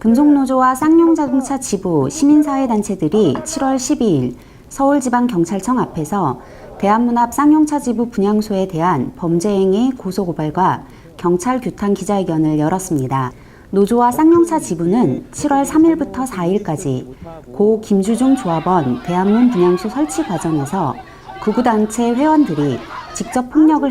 금속노조와 쌍용자동차 지부 시민사회단체들이 7월 12일 서울지방경찰청 앞에서 대한문합 쌍용차 지부 분향소에 대한 범죄행위 고소고발과 경찰 규탄 기자회견을 열었습니다. 노조와 쌍용차 지부는 7월 3일부터 4일까지 고 김주중 조합원 대한문 분향소 설치 과정에서 구구단체 회원들이 직접 폭력을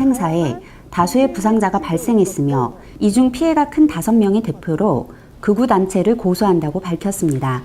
행사해 다수의 부상자가 발생했으며 이중 피해가 큰 5명의 대표로 극우 단체를 고소한다고 밝혔습니다.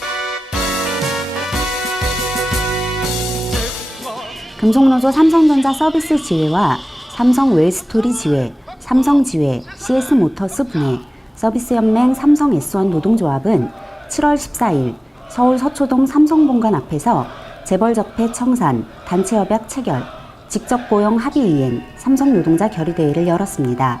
금속노조 삼성전자 서비스 지회와 삼성 웰스토리 지회, 삼성 지회, CS모터스 분해, 서비스연맹 삼성 S1 노동조합은 7월 14일 서울 서초동 삼성본관 앞에서 재벌 적폐 청산, 단체 협약 체결, 직접 고용 합의 이행, 삼성 노동자 결의대회를 열었습니다.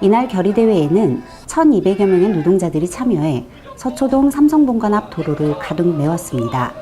이날 결의대회에는 1,200여 명의 노동자들이 참여해 서초동 삼성본관 앞 도로를 가득 메웠습니다.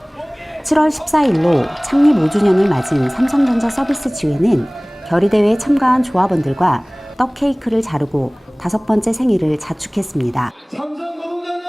7월 14일로 창립 5주년을 맞은 삼성전자 서비스 지회는 결의대회에 참가한 조합원들과 떡 케이크를 자르고 다섯 번째 생일을 자축했습니다. 삼성 노동자는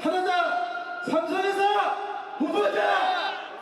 하나다. 삼성에서 후보자.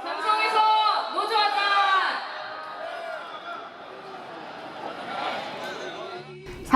삼성에서 노조하자!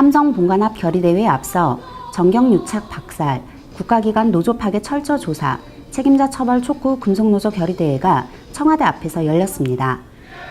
삼성 본관 앞 결의대회에 앞서 정경유착 박살, 국가기관 노조 파괴 철저 조사, 책임자 처벌 촉구 금속노조 결의대회가 청와대 앞에서 열렸습니다.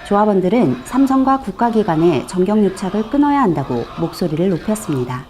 조합원들은 삼성과 국가기관의 정경유착을 끊어야 한다고 목소리를 높였습니다.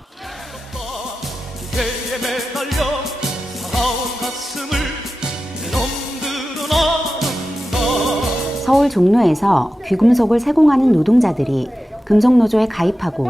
서울 종로에서 귀금속을 세공하는 노동자들이 금속노조에 가입하고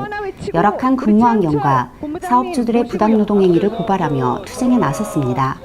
열악한 근무 환경과 사업주들의 부당노동 행위를 고발하며 투쟁에 나섰습니다.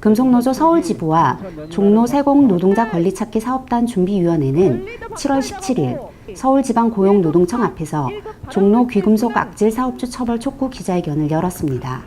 금속노조 서울지부와 종로 세공 노동자 권리찾기 사업단 준비위원회는 7월 17일 서울지방고용노동청 앞에서 종로 귀금속 악질 사업주 처벌 촉구 기자회견을 열었습니다.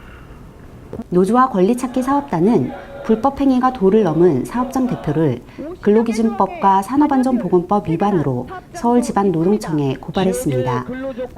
노조와 권리찾기 사업단은 불법 행위가 도를 넘은 사업장 대표를 근로기준법과 산업안전보건법 위반으로 서울지방노동청에 고발했습니다.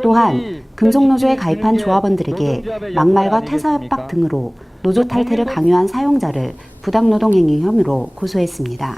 또한 금속노조에 가입한 조합원들에게 막말과 퇴사 협박 등으로 노조 탈퇴를 강요한 사용자를 부당노동 행위 혐의로 고소했습니다.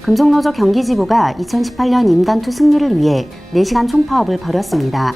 금속노조 경기지부가 2018년 임단투 승리를 위해 4시간 총파업을 벌였습니다.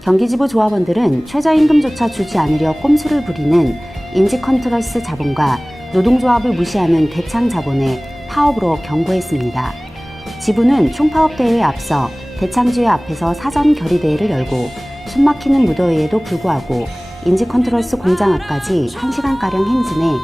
경기지부 조합원들은 최저임금조차 주지 않으려 꼼수를 부리는 인지컨트럴스 자본과 노동조합을 무시하는 대창 자본에 파업으로 경고했습니다. 지부는 총파업 대회에 앞서 대창지회 앞에서 사전 결의대회를 열고 숨막히는 무더위에도 불구하고 인지컨트럴스 공장 앞까지 1시간가량 행진해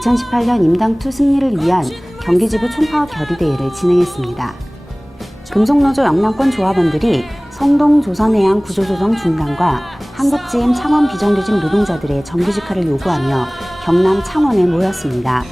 2018년 임당투 승리를 위한 경기지부 총파업 결의대회를 진행했습니다. 금속노조 영남권 조합원들이 성동 조선해양 구조조정 중단과 한국GM 창원 비정규직 노동자들의 정규직화를 요구하며 경남 창원에 모였습니다.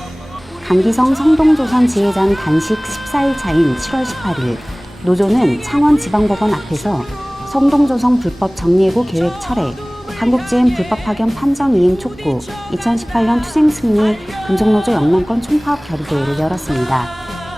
강기성 성동조선 지회장 단식 14일 차인 7월 18일 노조는 창원지방법원 앞에서 성동조선 불법 정리해고 계획 철회, 한국GM 불법 파견 판정 이행 촉구, 2018년 투쟁 승리 금속노조 영남권 총파업 결의대회를 열었습니다.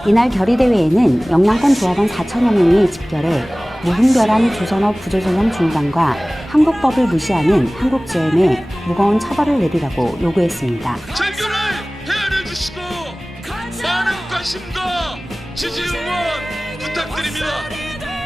이날 결의대회에는 영남권 조합원 4천여 명이 집결해 무분별한 조선업 구조조정 중단과 한국법을 무시하는 한국GM에 무거운 처벌을 내리라고 요구했습니다. 절규를 헤아려 주시고 많은 관심과 지지 응원 부탁드립니다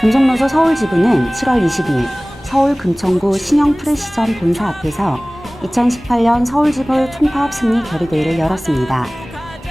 금속노조 서울지부는 7월 20일 서울 금천구 신영 프레시전 본사 앞에서 2018년 서울지부 총파업 승리 결의대회를 열었습니다.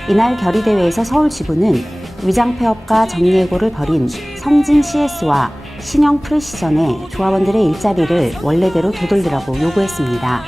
이날 결의대회에서 서울지부는 위장폐업과 정리해고를 벌인 성진 CS와 신영 프레시전에 조합원들의 일자리를 원래대로 되돌리라고 요구했습니다.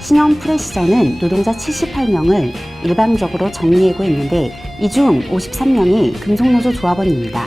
신영 프레시전은 노동자 78명을 일방적으로 정리해고했는데 이 중 53명이 금속노조 조합원입니다.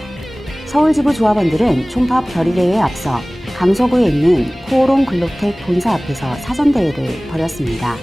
서울지부 조합원들은 총파업 결의대회에 앞서 강서구에 있는 코오롱 글로텍 본사 앞에서 사전대회를 벌였습니다.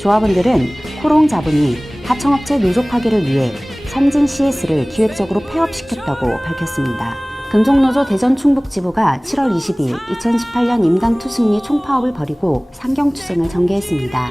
조합원들은 코롱 자본이 하청업체 노조 파괴를 위해 성진 CS를 기획적으로 폐업시켰다고 밝혔습니다. 금속노조 대전 충북 지부가 7월 20일 2018년 임당 투 승리 총파업을 벌이고 상경 투쟁을 전개했습니다.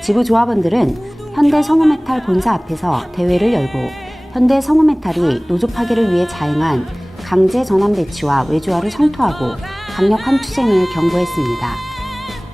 지부 조합원들은 현대 성우메탈 본사 앞에서 대회를 열고 현대 성우메탈이 노조 파괴를 위해 자행한 강제 전환 배치와 외주화를 청토하고 강력한 투쟁을 경고했습니다.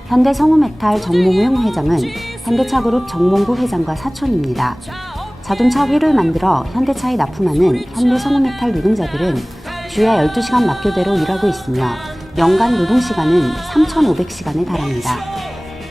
현대 성우메탈 정몽용 회장은 현대차그룹 정몽구 회장과 사촌입니다. 자동차 휠을 만들어 현대차에 납품하는 현대 성우메탈 노동자들은 주야 12시간 막교대로 일하고 있으며 연간 노동시간은 3,500시간에 달합니다.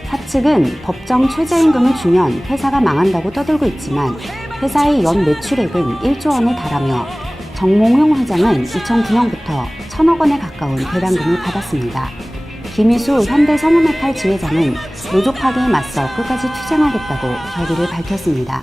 사측은 법정 최저임금을 주면 회사가 망한다고 떠들고 있지만 회사의 연 매출액은 1조 원에 달하며 정몽용 회장은 2009년부터 천억 원에 가까운 배당금을 받았습니다. 김희수 현대 성우메탈 지회장은 노조 파괴에 맞서 끝까지 투쟁하겠다고 결의를 밝혔습니다.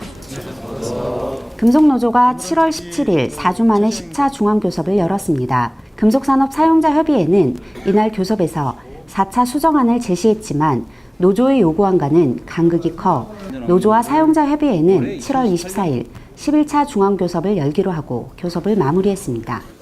금속노조가 7월 17일 4주 만에 10차 중앙교섭을 열었습니다. 금속산업 사용자협의회는 이날 교섭에서 4차 수정안을 제시했지만 노조의 요구안과는 간극이 커 노조와 사용자협의회는 7월 24일 11차 중앙교섭을 열기로 하고 교섭을 마무리했습니다.